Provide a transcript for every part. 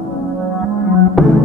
Thank you.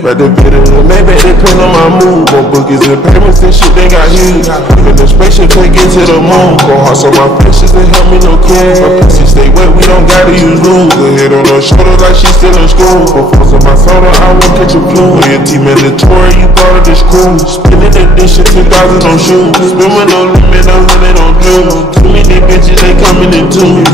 But the bit of the maybe it depends on my mood. On bookies and payments and shit, they got huge. Even the spaceship take it to the moon. Go hard on my faces they help me no cool. My pussy stay wet, we don't gotta use lube. The head on her shoulder like she still in school. Before my soda, I won't catch a flu. Your team mandatory, you part of the school. Spending addition, 2,000 on shoes. With no limit, a hundred on jewels. Too many bitches, they coming in twos.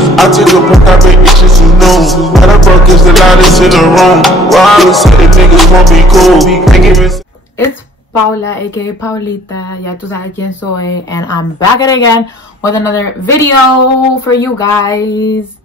I took a break, I've been itching since noon. Why the broke is the loudest in the room? Why I always say niggas won't be cool. It's Paula, aka Paulita. Ya tú sabes quién soy. And I'm back at it again with another video for you guys.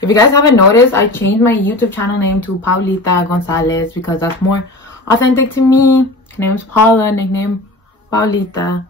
If you guys haven't noticed, I changed my YouTube channel name to Paulita Gonzalez because that's more authentic to me. Name's Paula, nickname Paulita.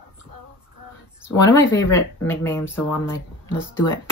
It's one of my favorite nicknames, so I'm like, let's do it.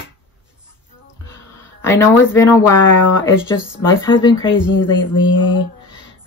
I know it's been a while. It's just life has been crazy lately.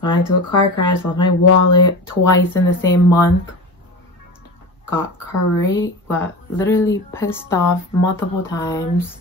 Got into a car crash, lost my wallet twice in the same month. Got crazy, got literally pissed off multiple times.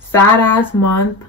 Sad ass month.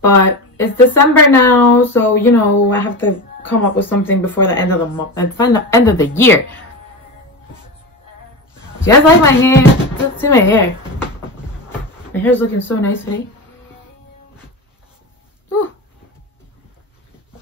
But it's December now, so you know, I have to come up with something before the end of the month and find the end of the year. Do you guys like my hair? See my hair. My hair's looking so nice today.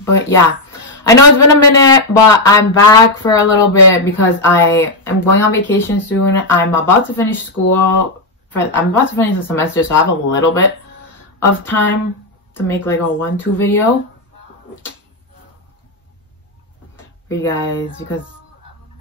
But yeah, I know it's been a minute, but I'm back for a little bit because I am going on vacation soon. I'm about to finish school. For, I'm about to finish the semester, so I have a little bit of time to make like a one-two video for you guys because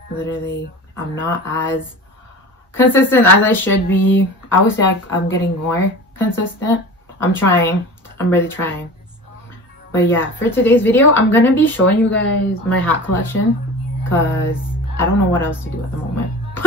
literally I'm not as consistent as I should be. I would say I, I'm getting more consistent. I'm trying. I'm really trying. But yeah, for today's video, I'm going to be showing you guys my hat collection because I don't know what else to do at the moment.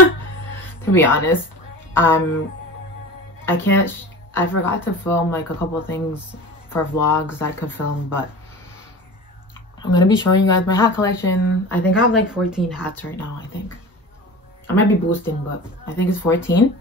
to be honest. Um, I can't, I forgot to film like a couple things for vlogs I could film, but I'm going to be showing you guys my hat collection. I think I have like 14 hats right now, I think. I might be boosting, but I think it's 14.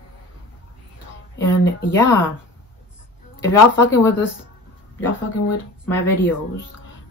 And yeah, if y'all fucking with this, y'all fucking with my videos,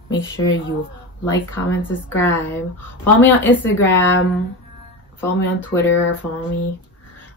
make sure you like, comment, subscribe. Follow me on Instagram. Follow me on Twitter. Follow me.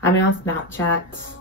I mean on Snapchat.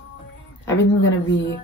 Everything's gonna be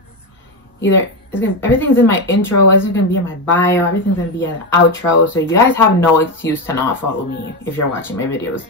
either it's gonna everything's in my intro, everything's gonna be in my bio, everything's gonna be the outro. So you guys have no excuse to not follow me if you're watching my videos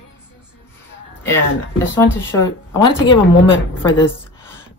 and I just wanted to show I wanted to give a moment for this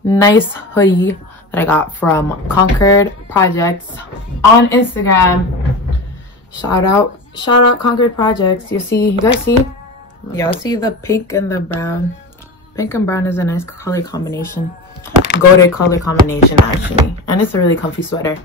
nice hoodie that I got from Conquered Projects on Instagram. Shout out shout out Conquered Projects. You see you guys see? Y'all see the pink and the brown? Pink and brown is a nice color combination. Golden color combination actually. And it's a really comfy sweater.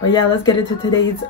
But yeah let's get into today's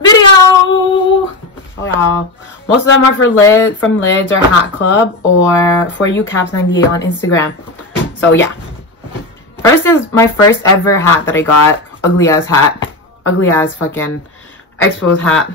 video! Oh y'all. Most of them are for lid from lids or hat club or for you caps 98 on instagram. So yeah first is my first ever hat that i got ugly ass hat ugly ass fucking expos hat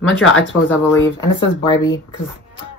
montreal expos i believe and it says barbie because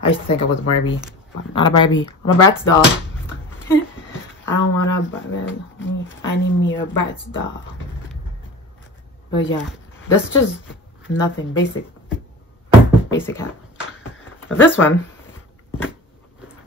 i used to think I was barbie but not a barbie. I'm a bratz doll. I don't want a barbie. I need me a bratz doll. But yeah that's just nothing. Basic basic hat. But this one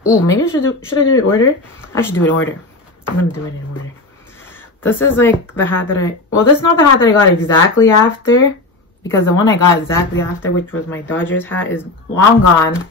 oh maybe i should do should i do it order? I should do it order. I'm gonna do it in order this is like the hat that i well this is not the hat that i got exactly after because the one i got exactly after which was my dodgers hat is long gone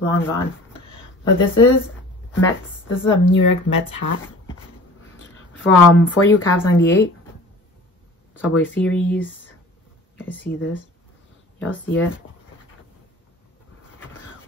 long gone but this is mets this is a new york mets hat from for you caps 98 subway series you guys see this? Y'all see it?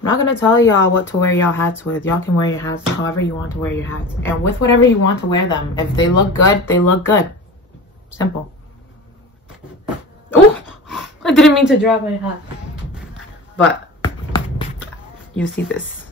I'm not gonna tell y'all what to wear y'all hats with. Y'all can wear your hats however you want to wear your hats. And with whatever you want to wear them. If they look good, they look good. Simple. Oh, I didn't mean to drop my hat. But you see this.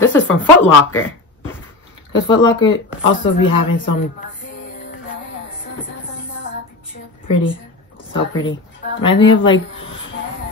This is from Foot Locker. Because Foot Locker also be having some Pretty. So pretty. Reminds me of like,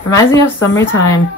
reminds me of summertime.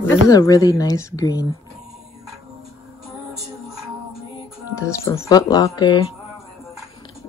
This is a really nice green. This is from Foot Locker.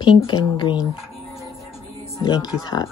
Pink and green. Yankees hat.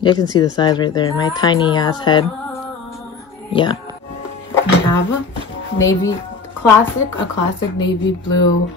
You can see the size right there. My tiny ass head. Yeah. We have navy classic, a classic navy blue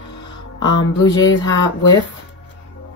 um, Blue Jays hat with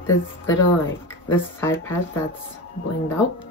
this little like this side patch that's blinged out.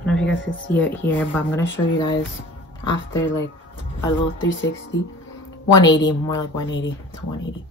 I don't know if you guys can see it here, but I'm gonna show you guys after like a little 360. 180, more like 180 to 180.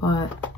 But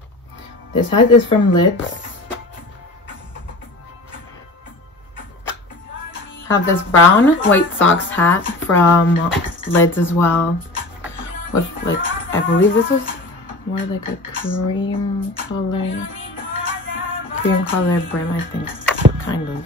this hat is from Lids. Have this brown White Sox hat from Lids as well. With like, I believe this is more like a cream color, cream color brim, I think, kind of.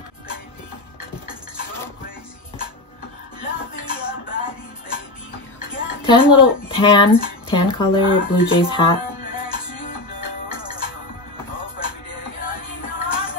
Ten little tan, tan color Blue Jays hat.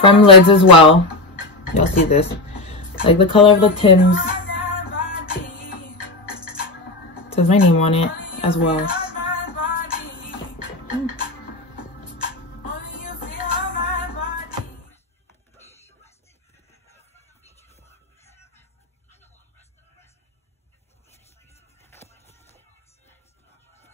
From Lids as well. You'll see this. Like the color of the Tims. It Says my name on it as well.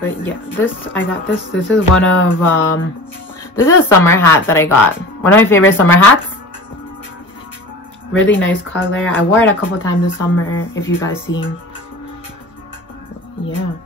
But yeah this i got this. This is one of um this is a summer hat that i got. One of my favorite summer hats. Really nice color. I wore it a couple times this summer if you guys seen. Yeah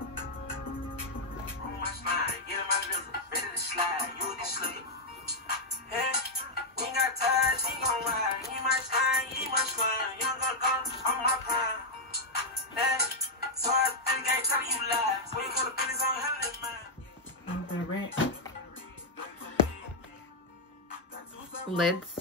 lids.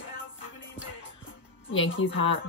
Yankees hat.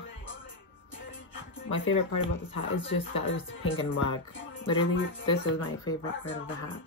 My favorite part about this hat is just that it's pink and black. Literally this is my favorite part of the hat.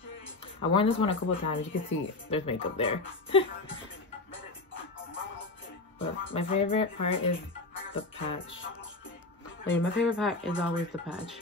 I've worn this one a couple times. You can see there's makeup there. But my favorite part is the patch. Oh, Wait, my favorite part is always the patch.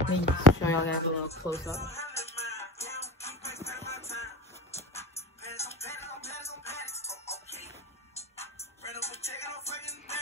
Let me show y'all guys a little close up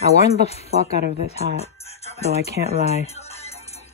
I worn the fuck out of this hat, though I can't lie.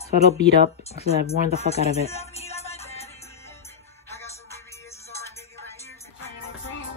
So it'll beat up because I've worn the fuck out of it.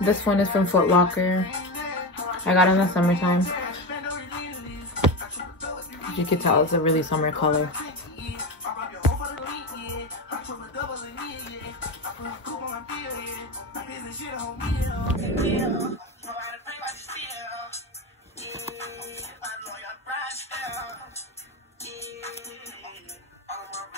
This one is from Foot Locker. I got it in the summertime. As you can tell, it's a really summer color.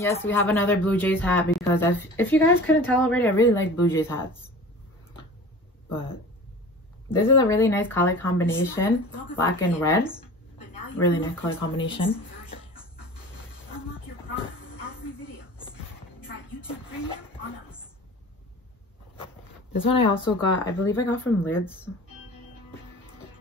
Yes, we have another Blue Jays hat because if, if you guys couldn't tell already, I really like Blue Jays hats. But this is a really nice color combination, black and red. Really nice color combination. This one I also got, I believe I got from Lids.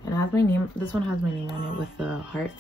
And it has my name, this one has my name on it with the heart.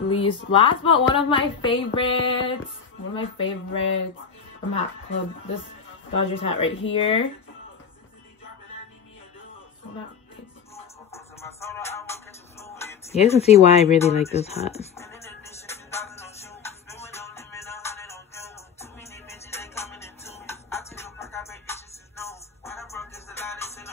Least, last but one of my favorites, one of my favorites from Hat Club, this Dodgers hat right here. You guys can see why I really like this hat.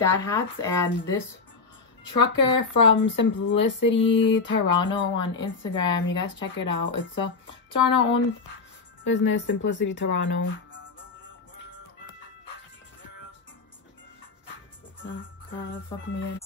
Dad hats and this trucker from simplicity toronto on instagram you guys check it out it's a toronto owned Business Simplicity Toronto. Oh god, fuck me in.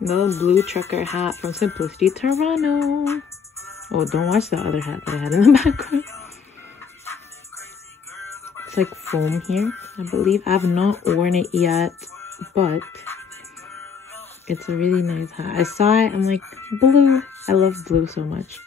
The blue trucker hat from Simplicity Toronto. Oh, don't watch the other hat that I had in the background. It's like foam here, I believe. I have not worn it yet, but it's a really nice hat. I saw it, I'm like, blue. I love blue so much.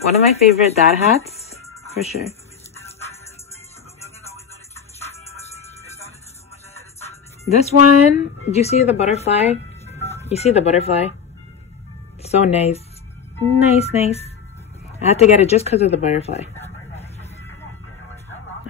One of my favorite dad hats, for sure. This one, do you see the butterfly? You see the butterfly? So nice. Nice, nice. I had to get it just because of the butterfly.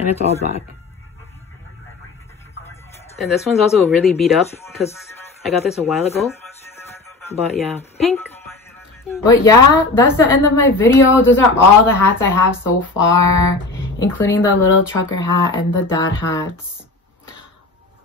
And it's all black. And this one's also really beat up because I got this a while ago. But yeah, pink. But yeah, that's the end of my video. Those are all the hats I have so far, including the little trucker hat and the dad hats.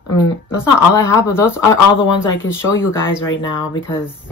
I mean, that's not all I have, but those are all the ones I can show you guys right now because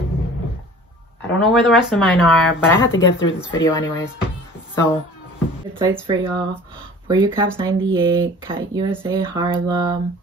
I don't know where the rest of mine are, but I had to get through this video anyways. So, it's sites for y'all. For you caps 98, Cap USA Harlem,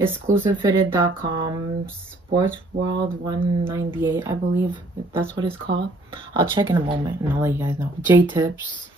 exclusivefitted.com, Sports World 198, I believe that's what it's called. I'll check in a moment and I'll let you guys know. Jae Tips.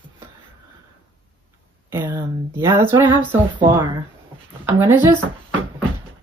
And yeah, that's what I have so far. I'm gonna just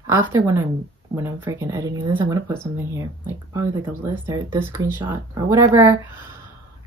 after when I'm when I'm freaking editing this, I'm gonna put something here, like probably like a list or this screenshot or whatever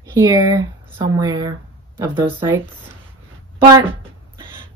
here somewhere of those sites. But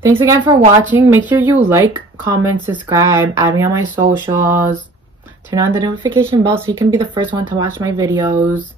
thanks again for watching. Make sure you like, comment, subscribe, add me on my socials, turn on the notification bell so you can be the first one to watch my videos.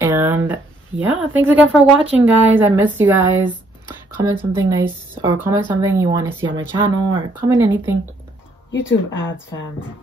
And yeah, thanks again for watching, guys. I miss you guys. Comment something nice or comment something you want to see on my channel or comment anything. YouTube ads, fam.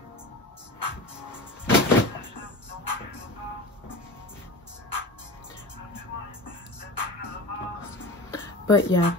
But yeah,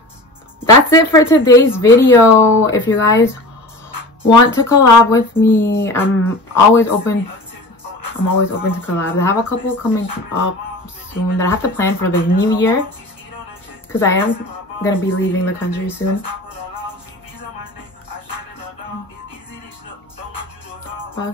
that's it for today's video. If you guys want to collab with me, I'm always open. I'm always open to collab. I have a couple coming up soon that I have to plan for the new year because I am going to be leaving the country soon. I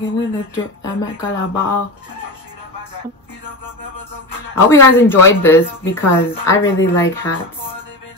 hope you guys enjoyed this because I really like hats.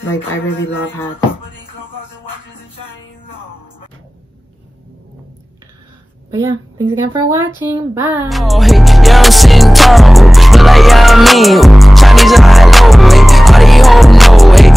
Like, I really love hats. But yeah, thanks again for watching. Bye. Chinese and no way.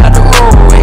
Out the road.